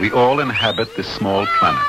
We all inhabit this small planet.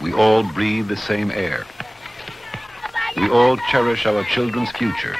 We all breathe the same air. We all cherish our children's future.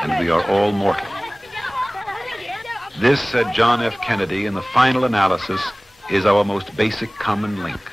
And we are all mortal. This, said John F. Kennedy in the final analysis, is our most basic common link.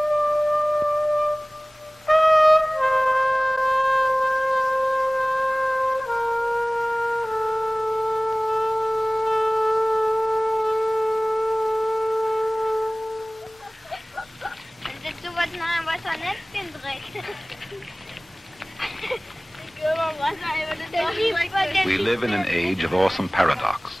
We live in an age of awesome paradox.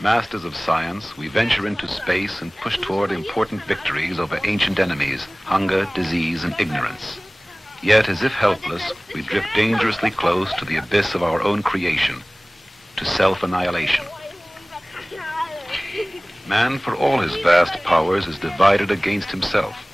Masters of science, we venture into space and push toward important victories over ancient enemies, hunger, disease, and ignorance. Yet, as if helpless, we drift dangerously close to the abyss of our own creation, to self-annihilation. Man, for all his vast powers, is divided against himself,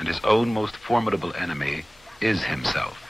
and his own most formidable enemy is himself.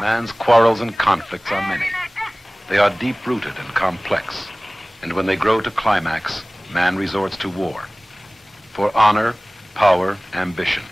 Man's quarrels and conflicts are many. They are deep-rooted and complex. And when they grow to climax, man resorts to war. For honor, power, ambition.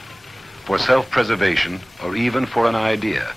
For self-preservation, or even for an idea,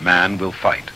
man will fight.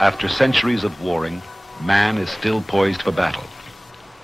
After centuries of warring, man is still poised for battle.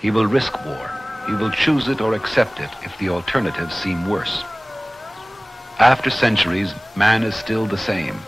He will risk war. He will choose it or accept it if the alternatives seem worse. After centuries, man is still the same.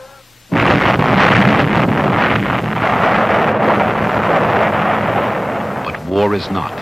War is not.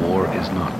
War is not.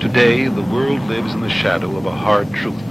Today, the world lives in the shadow of a hard truth.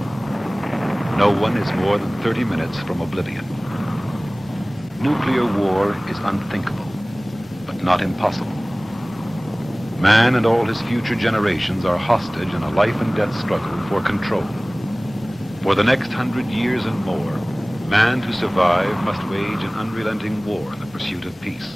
No one is more than 30 minutes from oblivion. Nuclear war is unthinkable, but not impossible. Man and all his future generations are hostage in a life and death struggle for control. For the next hundred years and more, man to survive must wage an unrelenting war in the pursuit of peace.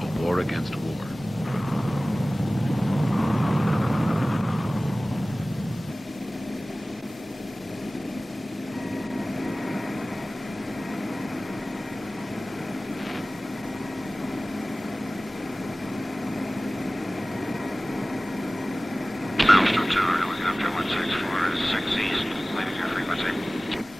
A war against war.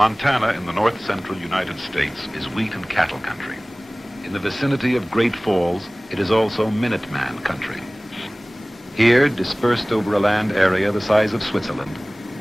Montana in the north-central United States is wheat and cattle country. In the vicinity of Great Falls, it is also Minuteman country. Here, dispersed over a land area the size of Switzerland,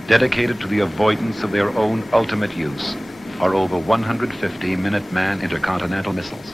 dedicated to the avoidance of their own ultimate use, are over 150 Minuteman intercontinental missiles.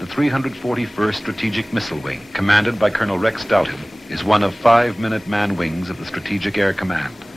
The 341st Strategic Missile Wing, commanded by Colonel Rex Stoughton, is one of five Minuteman wings of the Strategic Air Command.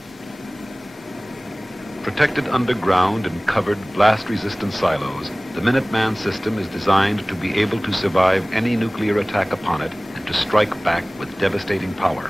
Protected underground in covered blast-resistant silos, the Minuteman system is designed to be able to survive any nuclear attack upon it and to strike back with devastating power.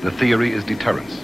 The theory is deterrence.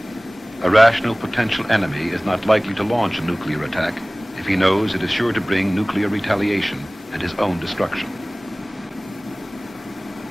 A rational potential enemy is not likely to launch a nuclear attack if he knows it is sure to bring nuclear retaliation and his own destruction.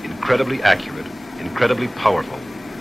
Incredibly accurate, incredibly powerful,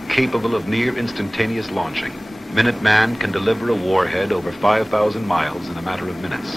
capable of near instantaneous launching, Minuteman can deliver a warhead over 5,000 miles in a matter of minutes.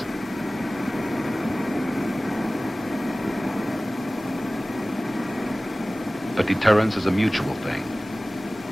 But deterrence is a mutual thing.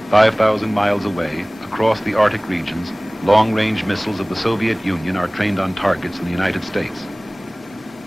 5,000 miles away, across the Arctic regions, long-range missiles of the Soviet Union are trained on targets in the United States.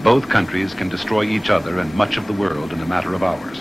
Both countries can destroy each other and much of the world in a matter of hours.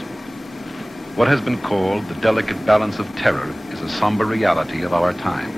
What has been called the delicate balance of terror is a somber reality of our time.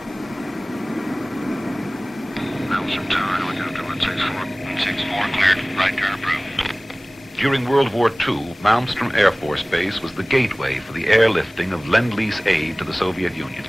Malmstrom Tower, helicopter 164. 164, cleared. Right turn approved. During World War II, Malmstrom Air Force Base was the gateway for the airlifting of Lend-Lease aid to the Soviet Union.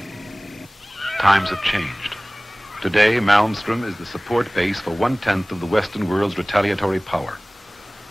Times have changed. Today, Malmstrom is the support base for one-tenth of the Western world's retaliatory power.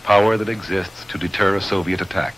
Power that exists to deter a Soviet attack.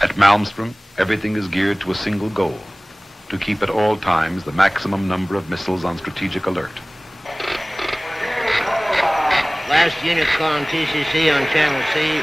At Malmstrom, everything is geared to a single goal, to keep at all times the maximum number of missiles on strategic alert. Last unit calling TCC on channel C.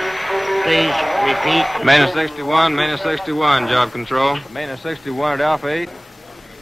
Please repeat. Main 61, Main 61, job control. Main 61 at Alpha 8.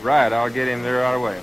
Right, I'll get him there right away.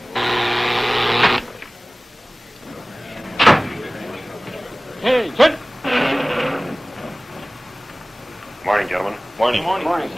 Gentlemen. Morning. Morning,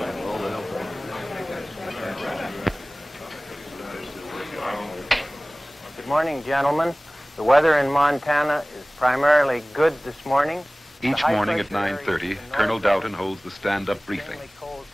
Good morning, gentlemen. The weather in Montana is primarily good this morning. Each morning at 9.30, Colonel Doughton holds the stand-up briefing.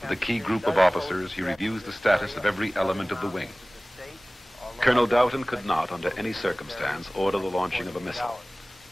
With a key group of officers, he reviews the status of every element of the wing. Colonel Doughton could not, under any circumstance, order the launching of a missile.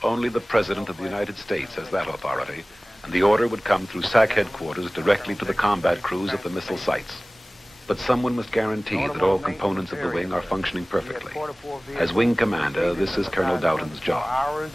Only the President of the United States has that authority, and the order would come through SAC headquarters directly to the combat crews at the missile sites. But someone must guarantee that all components of the wing are functioning perfectly. As wing commander, this is Colonel Doughton's job.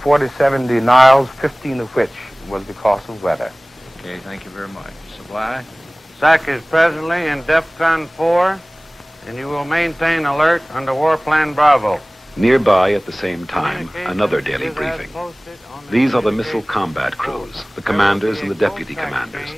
47 denials, 15 of which was because of weather. Okay, thank you very much. Supply? SAC is presently in DEFCON 4, and you will maintain alert under War Plan Bravo. Nearby at the same time, another daily briefing. These are the missile combat crews, the commanders and the deputy commanders.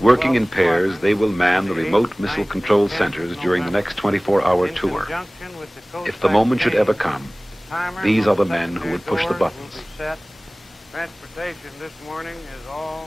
Working in pairs, they will man the remote missile control centers during the next 24-hour tour. If the moment should ever come, these are the men who would push the buttons.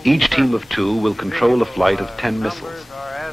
Each team of two will control a flight of 10 missiles.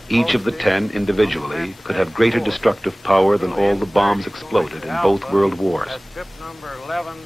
Each of the 10 individually could have greater destructive power than all the bombs exploded in both world wars.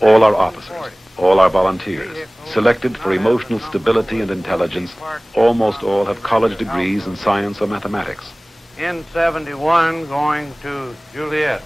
All our officers, all our volunteers, selected for emotional stability and intelligence, almost all have college degrees in science or mathematics. N71 going to Juliet.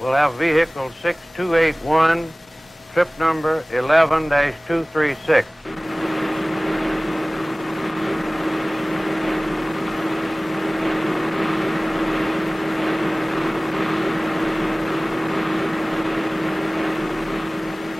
We'll have vehicle 6281, trip number 11-236.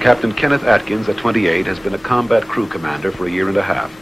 Captain Kenneth Atkins, at 28, has been a combat crew commander for a year and a half.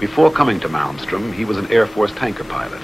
Before coming to Malmstrom, he was an Air Force tanker pilot.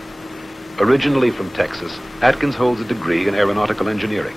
Originally from Texas, Atkins holds a degree in aeronautical engineering.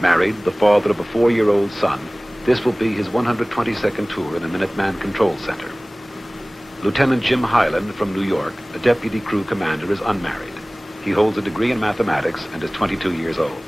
Married, the father of a four-year-old son, this will be his 122nd tour in a Minuteman Control Center. Lieutenant Jim Highland from New York, a deputy crew commander, is unmarried. He holds a degree in mathematics and is 22 years old.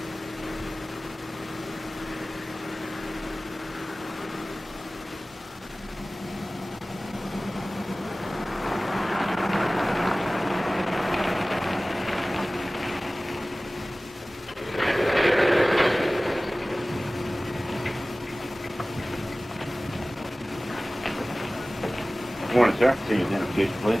Good morning, sir. See your identification, please.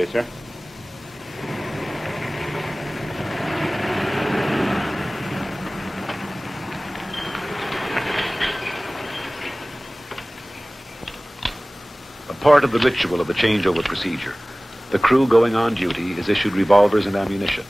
Okay, sir. A part of the ritual of the changeover procedure. The crew going on duty is issued revolvers and ammunition.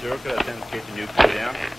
Sir, could I send identification you clear down? Right,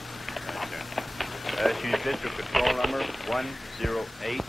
sir. Uh, That's use district control number 108.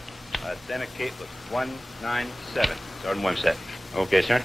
Authenticate with 197. Sergeant Wimsett. Okay, sir.